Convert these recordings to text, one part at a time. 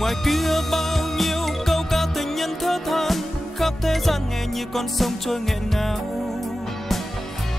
ngoài kia bao nhiêu câu ca tình nhân thơ than, khắp thế gian nghe như con sông trôi nghẹn ngào.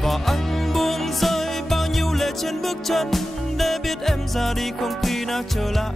Và anh buông rơi bao nhiêu lệ trên bước chân, để biết em ra đi không khi nào trở lại.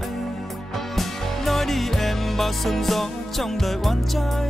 Nói đi em bao sương gió trong đời oan trai,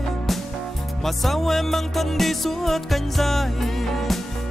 mà sao em mang thân đi suốt cánh dài?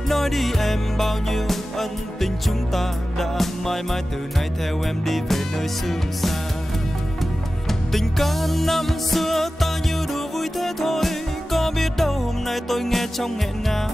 Nói đi em bao nhiêu ân tình chúng ta đã mãi mãi từ nay theo em đi về nơi xưa xa tình ca năm xưa ta như đùa vui thế thôi, có biết đâu hôm nay tôi nghe trong nghẹn ngào.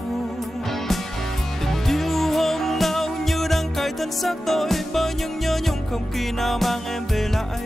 Tình yêu hôm nào như đang cài thân xác tôi, bởi những nhớ nhung không kỳ nào mang em về lại.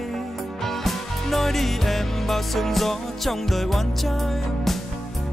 Nói đi em, bao sương gió trong đời oan trai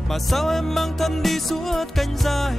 mà sao em mang thân đi suốt cánh dài?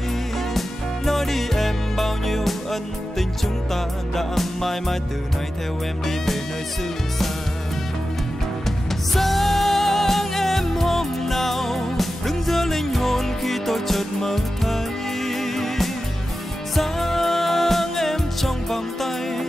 Nói đi em, bao nhiêu ân tình chúng ta đã mãi mãi từ nay theo em đi về nơi xứ xa. Mơ thấy. Sáng em trong vòng tay,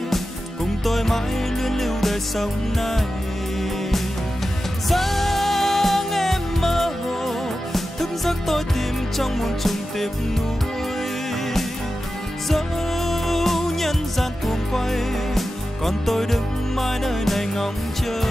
cùng tôi mãi luyến lưu đời sống này. Sáng em mơ hồ, thức giấc tôi tìm trong muôn trùng tiệp núi. dẫu nhân gian cuồng quay, còn tôi đứng mãi nơi này ngóng chờ.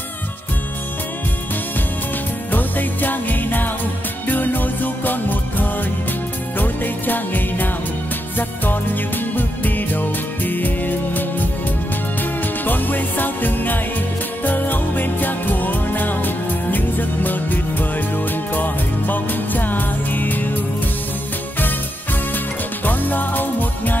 Con lo âu một ngày.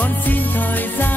Con xin thời gian.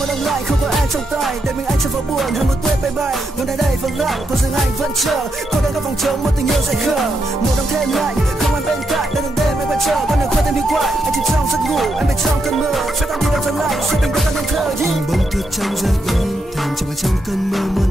Mà một đông lại không có ai trong tay, để mình anh trong vào buồn hơn một tuyết bay bay. Vẫn ở đây vẫn lặng, tôi dừng anh vẫn chờ. Cô đang trong phòng trống một tình yêu dại khờ. Một năm thêm lạnh, không ai bên cạnh đang đừng đêm em vẫn chờ con đường khuya thêm đi thoại anh chìm trong giấc ngủ, em bên trong cơn mưa. Sẽ tan đi đâu chân lạnh sẽ tình có tan nên thơ. Nhìn bóng tuyết trong giấc êm thầm chỉ phải trong cơn mơ mưa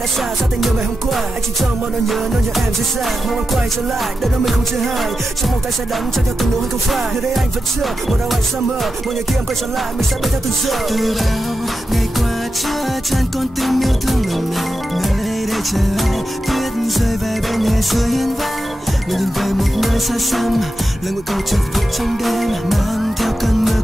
đã xa xa tình yêu ngày hôm qua. Anh chỉ trông mong nỗi nhớ nỗi nhớ em sẽ xa. Mong anh quay trở lại để nó mình không chia hai. Trong vòng tay sẽ đắm trong theo từng nụ hôn không phai. Nơi đây anh vẫn chưa, một đâu anh summer Một ngày kia em quay trở lại, mình sẽ bên theo từng giờ. Từ bao ngày qua chưa tràn con tim yêu thương nồng nàn nơi đây chờ ai, tuyết rơi về bên hè xưa hiên vang. Người nhìn về một nơi xa xăm, lời nguyện cầu chợt vụt trong đêm. Mang theo cơn mưa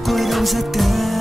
cuối đông rất cao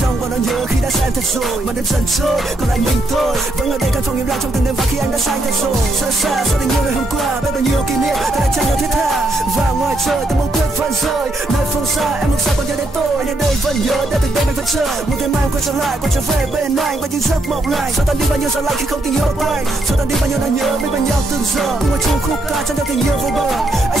trong và nó nhớ khi đã sai thật rồi. Mà đêm dần trôi, còn lại mình thôi Vẫn ở đây căn phòng im lặng, trong từng đêm và khi anh đã sai thật rồi. Xa xa, sau tình yêu ngày hôm qua Bên bao nhiêu kỷ niệm, ta đã trao nhau thiết tha. Và ngoài trời, từng bông tuyết vẫn rơi. Nơi phương xa, em lúc sao còn nhớ đến tôi? Anh ở đây vẫn nhớ, đã từng đêm anh vẫn chờ. Một ngày mai em quay trở lại, quay trở về bên anh. Và những giấc mộng lành Sao tan đi bao nhiêu giờ lạnh khi không tình yêu quay Sao tan đi bao nhiêu nỗi nhớ bên bên nhau từng giờ? Cùng ở chung khúc ca trong theo tình yêu vô bờ. Anh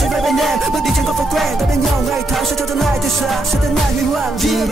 sẽ về bên em, bước đi trên con phố quen. Ta bên nhau ngày tháng, sẽ cho tương lai tươi sáng. Sẽ tương lai huy hoàng, yeah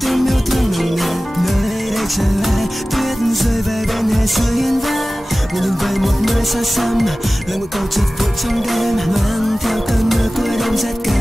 tim yêu thương nồng nàn, nơi đây trở lại, tuyết rơi về bên hè xưa hiên vã người nhìn về một nơi xa xăm, là một cầu chợt vội trong đêm, mang theo cơn mưa cuối đông rét cay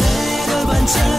để đôi bàn chân